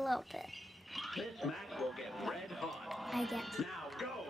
a little bit. This match will get red hot. I get. Now go.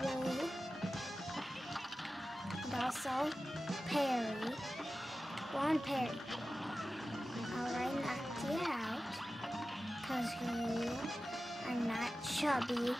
Whoa. And also Perry. One Perry. Alright, knocked you out. Because you are not chubby.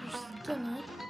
You're skinny.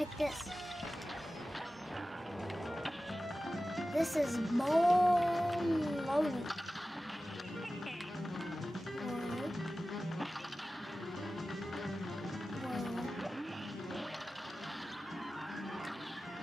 Take this. This is bologna.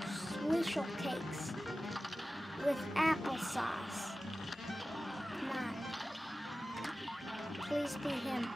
Swishel cakes with applesauce. Come on. Please be him.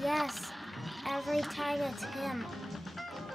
Yes, every time it's him.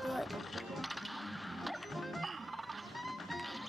Good.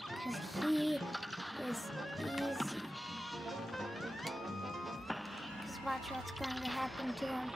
Because he is easy. Because watch what's going to happen to him.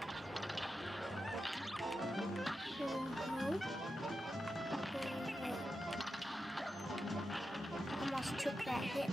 Almost took that hit.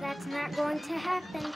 That's not going to happen.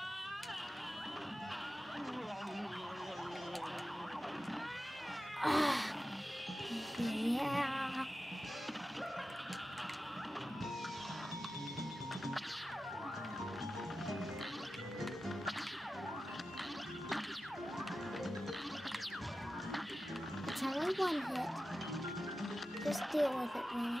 One hit. Just deal with it, Vinny.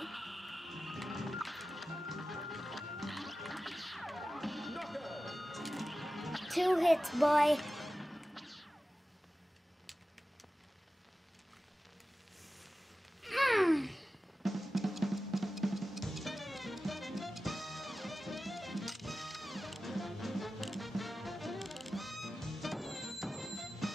Two hits, boy.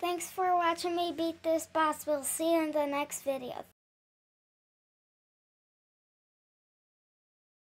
Thanks for watching me beat this boss. We'll see you in the next video.